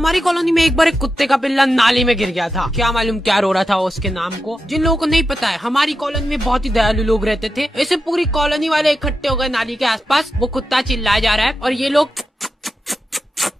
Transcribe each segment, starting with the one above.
हमारी कॉलोनी में एक बार एक कुत्ते का पिल्ला नाली में गिर गया था। क्या मालूम क्या रो रहा था उसके नाम को? जिन लोगों को नहीं पता है, हमारी कॉलोनी में बहुत ही दयालु लोग रहते थे। ऐसे पूरी कॉलोनी वाले इकट्ठे हो गए नाली के आसपास। वो कुत्ता चिल्लाया जा रहा है और ये लोग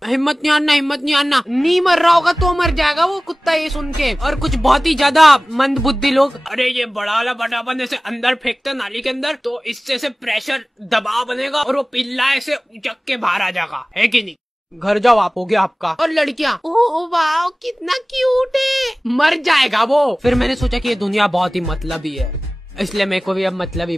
हिम्मत नहीं आना हिम्मत नहीं आना नहीं मर रहा होगा तो मर जाएगा वो कुत्ता ये सुन के। और कुछ बहुत ही ज़्यादा मंद बुद्धि लोग, अरे ये बड़ा वाला बटापन ऐसे अंदर फेंकते नाली के अंदर तो इससे से प्रेशर दबाव बनेगा और वो पिल्ला ऐसे उचक के बाहर आ जाएगा। है कि नहीं? घर जाओ आप हो गया आपका। और लड़कियाँ ओ वाह कितना क्यूट है। मर जाएगा वो। फिर मैंने सोचा कि ये दुनिया बहुत ही मतलब ही है इसलिए मेरे को भी अब मतलब ही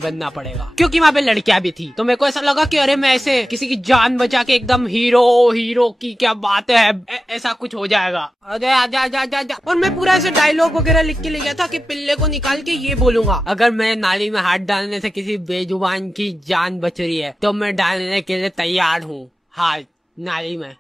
बनना पड़ेगा। क्योंकि वहाँ पे लड़कियाँ भी थी तो मेरे को ऐसा लगा कि अरे मैं ऐसे किसी की जान बचा के एकदम हीरो हीरो की क्या बात है ऐ- ऐसा कुछ हो जाएगा। अरे आजा आजा आजा आजा और मैं पूरा ऐसे डायलॉग वगैरह लिख के ले गया था कि पिल्ले को निकाल के ये बोलूँगा। अगर मैं नाली में हाथ डालने से किसी बेजुबान की जान बच रही है तो मैं डालने के लिए तैयार हूँ। हाथ नाली में।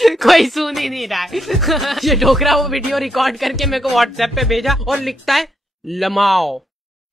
कोई सुन ही नहीं रहा है। ये डोकरा वो वीडियो रिकॉर्ड करके मेरे को व्हाट्सएप पे भेजा और लिखता है, लमाओ।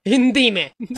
हिंदी में।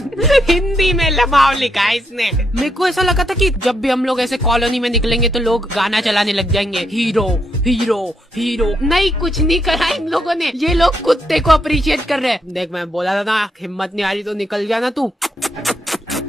हिंदी में लमाओ लिखा है इसने। मेरे को ऐसा लगा था कि जब भी हम लोग ऐसे कॉलोनी में निकलेंगे तो लोग गाना चलाने लग जाएँगे। हीरो हीरो हीरो नहीं, कुछ नहीं करा इन लोगों ने। ये लोग कुत्ते को अप्रिशिएट कर रहे हैं। देख, मैं बोला था ना, हिम्मत नहीं आ रही तो निकल जाना तू।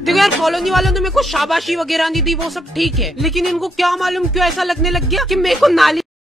देखो यार कॉलोनी वालों ने मेरे को शाबाशी वगैरह नहीं दी, वो सब ठीक है। लेकिन इनको क्या मालूम क्यों ऐसा लगने लग गया कि मेरे को नाली